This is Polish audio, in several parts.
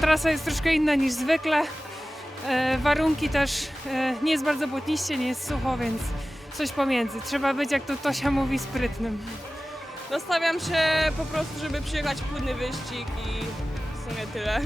Trasa jest troszkę inna niż zwykle. E, warunki też e, nie jest bardzo błotniście, nie jest sucho, więc coś pomiędzy. Trzeba być, jak to Tosia mówi, sprytnym. Nastawiam się po prostu, żeby przyjechać płynny wyścig i w sumie tyle.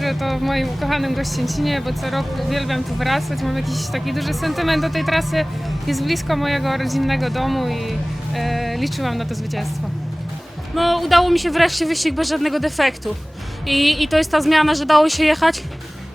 Że to w moim ukochanym Gościęcinie, bo co roku uwielbiam tu wracać. Mam jakiś taki duży sentyment do tej trasy. Jest blisko mojego rodzinnego domu i e, liczyłam na to zwycięstwo. No, udało mi się wreszcie wyścig bez żadnego defektu. I, I to jest ta zmiana, że dało się jechać.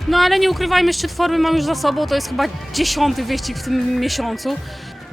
No ale nie ukrywajmy, szczyt formy mam już za sobą, to jest chyba dziesiąty wyścig w tym miesiącu.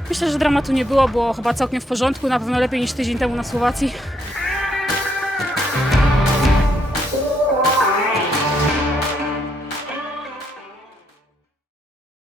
Myślę, że dramatu nie było, było chyba całkiem w porządku, na pewno lepiej niż tydzień temu na Słowacji.